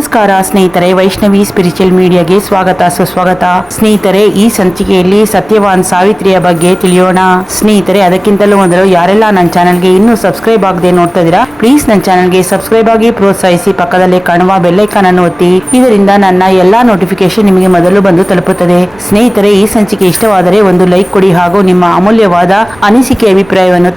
ನಮಸ್ಕಾರ ಸ್ನೇಹಿತರೆ, ವೈಷ್ಣವಿ ಸ್ಪಿರಿಚುವಲ್ ಮೀಡಿಯಾಗೆ ಸ್ವಾಗತ, ಸುಸ್ವಾಗತ. ಸ್ನೇಹಿತರೆ, ಈ ಸಂಚಿಕೆಯಲ್ಲಿ ಸತ್ಯವಾನ್ ಸಾವಿತ್ರಿಯ ಬಗ್ಗೆ ತಿಳಿಯೋಣ. ಸ್ನೇಹಿತರೆ, ಅದಕ್ಕಿಂತಲೂ ಮೊದಲು ಯಾರೆಲ್ಲ ನನ್ನ ಚಾನಲ್ಗೆ ಇನ್ನೂ ಸಬ್ಸ್ಕ್ರೈಬ್ ಆಗದೆ ನೋಡ್ತಾ ಇದ್ದೀರಾ ಪ್ಲೀಸ್ ನನ್ನ ಚಾನಲ್ಗೆ ಸಬ್ಸ್ಕ್ರೈಬ್ ಆಗಿ ಪ್ರೋತ್ಸಾಹಿಸಿ, ಪಕ್ಕದಲ್ಲೇ ಕಾಣುವ ಬೆಲ್ಲೈಕಾನ್ ಅನ್ನು ಒತ್ತಿ, ಇದರಿಂದ ನನ್ನ ಎಲ್ಲಾ ನೋಟಿಫಿಕೇಶನ್ ನಿಮಗೆ ಮೊದಲು ಬಂದು ತಲುಪುತ್ತದೆ. ಸ್ನೇಹಿತರೆ, ಈ ಸಂಚಿಕೆ ಇಷ್ಟವಾದರೆ ಒಂದು ಲೈಕ್ ಕೊಡಿ ಹಾಗೂ ನಿಮ್ಮ ಅಮೂಲ್ಯವಾದ ಅನಿಸಿಕೆ ಅಭಿಪ್ರಾಯವನ್ನು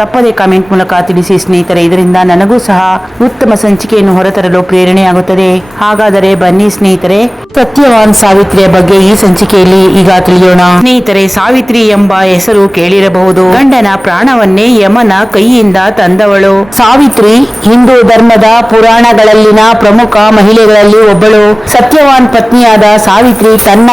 ತಪ್ಪದೆ ಕಾಮೆಂಟ್ ಮೂಲಕ ತಿಳಿಸಿ ಸ್ನೇಹಿತರೆ. ಇದರಿಂದ ನನಗೂ ಸಹ ಉತ್ತಮ ಸಂಚಿಕೆಯನ್ನು ಹೊರತರಲು ಪ್ರೇರಣೆಯಾಗುತ್ತದೆ. ಹಾಗಾದರೆ ಬನ್ನಿ ಸ್ನೇಹಿತರೆ. ಸತ್ಯವಾನ್ ಸಾವಿತ್ರಿಯ ಬಗ್ಗೆ ಈ ಸಂಚಿಕೆಯಲ್ಲಿ ಈಗ ತಿಳಿಯೋಣ. ಸ್ನೇಹಿತರೆ, ಸಾವಿತ್ರಿ ಎಂಬ ಹೆಸರು ಕೇಳಿರಬಹುದು. ಗಂಡನ ಪ್ರಾಣವನ್ನೇ ಯಮನ ಕೈಯಿಂದ ತಂದವಳು. ಸಾವಿತ್ರಿ ಹಿಂದೂ ಧರ್ಮದ ಪುರಾಣಗಳಲ್ಲಿನ ಪ್ರಮುಖ ಮಹಿಳೆಗಳಲ್ಲಿ ಒಬ್ಬಳು. ಸತ್ಯವಾನ್ ಪತ್ನಿಯಾದ ಸಾವಿತ್ರಿ ತನ್ನ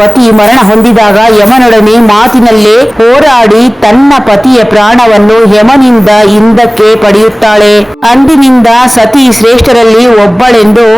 ಪತಿ ಮರಣ ಹೊಂದಿದಾಗ ಯಮನೊಡನೆ ಮಾತಿನಲ್ಲೇ ಹೋರಾಡಿ ತನ್ನ ಪತಿಯ ಪ್ರಾಣವನ್ನು ಯಮನಿಂದ ಹಿಂದಕ್ಕೆ ಪಡೆಯುತ್ತಾಳೆ. ಅಂದಿನಿಂದ ಸತಿ ಶ್ರೇಷ್ಠರಲ್ಲಿ ಒಬ್ಬಳೆಂದು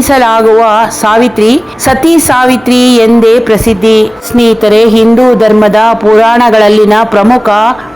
ಪರಿಗಣಿಸಲಾಗುವ ಸಾವಿತ್ರಿ ಸತಿ ಸಾವಿತ್ರಿ ಎಂದೇ ಪ್ರಸಿದ್ಧಿ. ಸ್ನೇಹಿತರೆ, ಹಿಂದೂ ಧರ್ಮದ ಪುರಾಣಗಳಲ್ಲಿನ ಪ್ರಮುಖ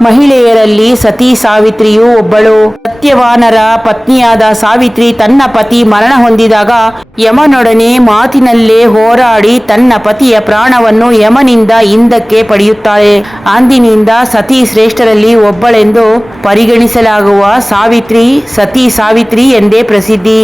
ಮಹಿಳೆಯರಲ್ಲಿ ಸತಿ ಸಾವಿತ್ರಿಯೂ ಒಬ್ಬಳು. ಸತ್ಯವಾನರ ಪತ್ನಿಯಾದ ಸಾವಿತ್ರಿ ತನ್ನ ಪತಿ ಮರಣ ಹೊಂದಿದಾಗ ಯಮನೊಡನೆ ಮಾತಿನಲ್ಲೇ ಹೋರಾಡಿ ತನ್ನ ಪತಿಯ ಪ್ರಾಣವನ್ನು ಯಮನಿಂದ ಹಿಂದಕ್ಕೆ ಪಡೆಯುತ್ತಾಳೆ. ಅಂದಿನಿಂದ ಸತಿ ಶ್ರೇಷ್ಠರಲ್ಲಿ ಒಬ್ಬಳೆಂದು ಪರಿಗಣಿಸಲಾಗುವ ಸಾವಿತ್ರಿ ಸತಿ ಸಾವಿತ್ರಿ ಎಂದೇ ಪ್ರಸಿದ್ಧಿ.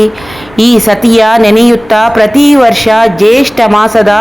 ಈ ಸತಿಯ ನೆನೆಯುತ್ತಾ ಪ್ರತಿ ವರ್ಷ ಜ್ಯೇಷ್ಠ ಮಾಸದ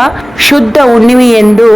ಶುದ್ಧ ಹುಣ್ಣಿಮೆಯೆಂದು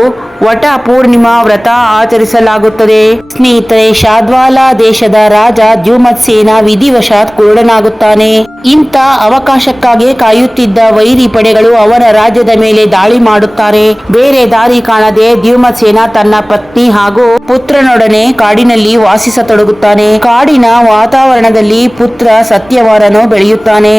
ವಟ ಪೂರ್ಣಿಮಾ ವ್ರತ ಆಚರಿಸಲಾಗುತ್ತದೆ. ಸ್ನೇಹಿತರೆ, ಶಾದ್ವಾಲ ದೇಶದ ರಾಜ ದ್ಯುಮತ್ಸೇನ ವಿಧಿವಶಾತ್ ಕುರುಡನಾಗುತ್ತಾನೆ. ಇಂಥ ಅವಕಾಶಕ್ಕಾಗಿ ಕಾಯುತ್ತಿದ್ದ ವೈರಿ ಪಡೆಗಳು ಅವರ ರಾಜ್ಯದ ಮೇಲೆ ದಾಳಿ ಮಾಡುತ್ತಾರೆ. ಬೇರೆ ದಾರಿ ಕಾಣದೆ ದ್ಯುಮತ್ಸೇನ ತನ್ನ ಪತ್ನಿ ಹಾಗೂ ಪುತ್ರನೊಡನೆ ಕಾಡಿನಲ್ಲಿ ವಾಸಿಸತೊಡಗುತ್ತಾನೆ. ಕಾಡಿನ ವಾತಾವರಣದಲ್ಲಿ ಪುತ್ರ ಸತ್ಯವಾರನು ಬೆಳೆಯುತ್ತಾನೆ.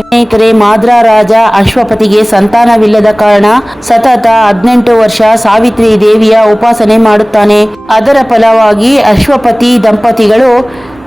ಸ್ನೇಹಿತರೆ, ಮಾದ್ರ ರಾಜ ಅಶ್ವಪತಿಗೆ ಸಂತಾನವಿಲ್ಲದ ಕಾರಣ ಸತತ ಹದಿನೆಂಟು ವರ್ಷ ಸಾವಿತ್ರಿ ದೇವಿಯ ಉಪಾಸನೆ ಮಾಡುತ್ತಾನೆ. ಅದರ ಫಲವಾಗಿ ಅಶ್ವಪತಿ ದಂಪತಿಗಳು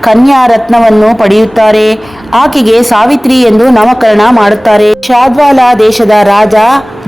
ಕನ್ಯಾ ರತ್ನವನ್ನು ಪಡೆಯುತ್ತಾರೆ. ಆಕೆಗೆ ಸಾವಿತ್ರಿ ಎಂದು ನಾಮಕರಣ ಮಾಡುತ್ತಾರೆ. ಶಾದ್ವಾಲ ದೇಶದ ರಾಜ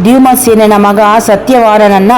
ದ್ಯುಮಸೇನನ ಮಗ ಸತ್ಯವಾರನನ್ನ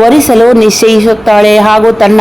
ವರಿಸಲು ನಿಶ್ಚಯಿಸುತ್ತಾಳೆ ಹಾಗೂ ತನ್ನ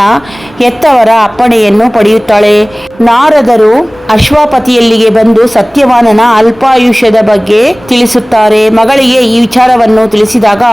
ಹೆತ್ತವರ ಅಪ್ಪಣೆಯನ್ನು ಪಡೆಯುತ್ತಾಳೆ. ನಾರದರು ಅಶ್ವಪತಿಯಲ್ಲಿಗೆ ಬಂದು ಸತ್ಯವಾನನ ಅಲ್ಪಾಯುಷ್ಯದ ಬಗ್ಗೆ ತಿಳಿಸುತ್ತಾರೆ. ಮಗಳಿಗೆ ಈ ವಿಚಾರವನ್ನು ತಿಳಿಸಿದಾಗ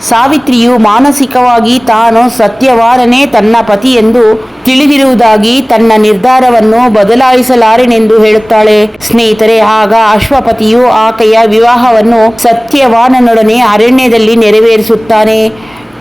ಸಾವಿತ್ರಿಯು ಮಾನಸಿಕವಾಗಿ ತಾನು ಸತ್ಯವಾರನೇ ತನ್ನ ಪತಿ ಎಂದು ತಿಳಿದಿರುವುದಾಗಿ ತನ್ನ ನಿರ್ಧಾರವನ್ನು ಬದಲಾಯಿಸಲಾರೆನೆಂದು ಹೇಳುತ್ತಾಳೆ. ಸ್ನೇಹಿತರೆ, ಆಗ ಅಶ್ವಪತಿಯು ಆಕೆಯ ವಿವಾಹವನ್ನು ಸತ್ಯವಾನನೊಡನೆ ಅರಣ್ಯದಲ್ಲಿ ನೆರವೇರಿಸುತ್ತಾನೆ.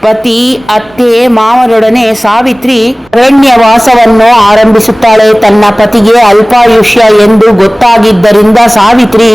ಪತಿ, ಅತ್ತೆ, ಮಾವನೊಡನೆ ಸಾವಿತ್ರಿ ಅರಣ್ಯವಾಸವನ್ನು ಆರಂಭಿಸುತ್ತಾಳೆ. ತನ್ನ ಪತಿಗೆ ಅಲ್ಪಾಯುಷ್ಯ ಎಂದು ಗೊತ್ತಾಗಿದ್ದರಿಂದ ಸಾವಿತ್ರಿ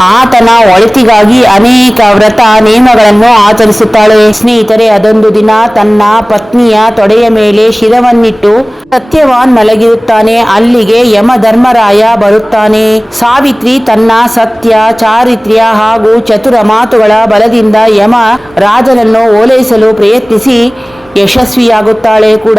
ಆತನ ಒಳಿತಿಗಾಗಿ ಅನೇಕ ವ್ರತ ನಿಯಮಗಳನ್ನು ಆಚರಿಸುತ್ತಾಳೆ. ಸ್ನೇಹಿತರೆ, ಅದೊಂದು ದಿನ ತನ್ನ ಪತ್ನಿಯ ತೊಡೆಯ ಮೇಲೆ ಶಿರವನ್ನಿಟ್ಟು ಸತ್ಯವಾನ್ ಮಲಗಿರುತ್ತಾನೆ. ಅಲ್ಲಿಗೆ ಯಮಧರ್ಮರಾಯ ಬರುತ್ತಾನೆ. ಸಾವಿತ್ರಿ ತನ್ನ ಸತ್ಯ, ಚಾರಿತ್ರ್ಯ ಹಾಗೂ ಚತುರ ಮಾತುಗಳ ಬಲದಿಂದ ಯಮ ರಾಜನನ್ನು ಓಲೈಸಲು ಪ್ರಯತ್ನಿಸಿ ಯಶಸ್ವಿಯಾಗುತ್ತಾಳೆ ಕೂಡ.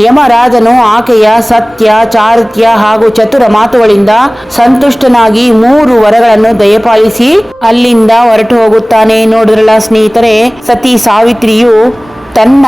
ಯಮರಾಜನು ಆಕೆಯ ಸತ್ಯ ಚಾರಿತ್ಯ ಹಾಗೂ ಚತುರ ಮಾತುಗಳಿಂದ ಸಂತುಷ್ಟನಾಗಿ ಮೂರು ವರಗಳನ್ನು ದಯಪಾಲಿಸಿ ಅಲ್ಲಿಂದ ಹೊರಟು ಹೋಗುತ್ತಾನೆ. ನೋಡಿದ್ರಲ್ಲ ಸ್ನೇಹಿತರೆ, ಸತಿ ಸಾವಿತ್ರಿಯು ತನ್ನ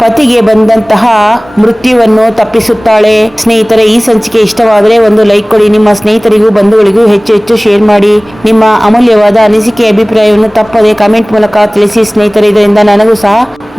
ಪತಿಗೆ ಬಂದಂತಹ ಮೃತ್ಯುವನ್ನು ತಪ್ಪಿಸುತ್ತಾಳೆ. ಸ್ನೇಹಿತರೆ, ಈ ಸಂಚಿಕೆ ಇಷ್ಟವಾದರೆ ಒಂದು ಲೈಕ್ ಕೊಡಿ. ನಿಮ್ಮ ಸ್ನೇಹಿತರಿಗೂ, ಬಂಧುಗಳಿಗೂ ಹೆಚ್ಚು ಹೆಚ್ಚು ಶೇರ್ ಮಾಡಿ. ನಿಮ್ಮ ಅಮೂಲ್ಯವಾದ ಅನಿಸಿಕೆ, ಅಭಿಪ್ರಾಯವನ್ನು ತಪ್ಪದೆ ಕಮೆಂಟ್ ಮೂಲಕ ತಿಳಿಸಿ. ಸ್ನೇಹಿತರೆ, ಇದರಿಂದ ನನಗೂ ಸಹ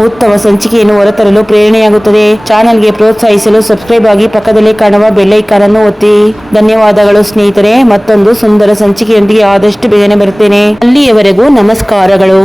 ಉತ್ತಮ ಸಂಚಿಕೆಯನ್ನು ಹೊರತರಲು ಪ್ರೇರಣೆಯಾಗುತ್ತದೆ. ಚಾನಲ್ಗೆ ಪ್ರೋತ್ಸಾಹಿಸಲು ಸಬ್ಸ್ಕ್ರೈಬ್ ಆಗಿ ಪಕ್ಕದಲ್ಲಿ ಕಾಣುವ ಬೆಲ್ಲೈಕಾನ್ ಅನ್ನು ಒತ್ತಿ. ಧನ್ಯವಾದಗಳು ಸ್ನೇಹಿತರೆ. ಮತ್ತೊಂದು ಸುಂದರ ಸಂಚಿಕೆಯೊಂದಿಗೆ ಆದಷ್ಟು ಬೇಗನೆ ಬರುತ್ತೇನೆ. ಅಲ್ಲಿಯವರೆಗೂ ನಮಸ್ಕಾರಗಳು.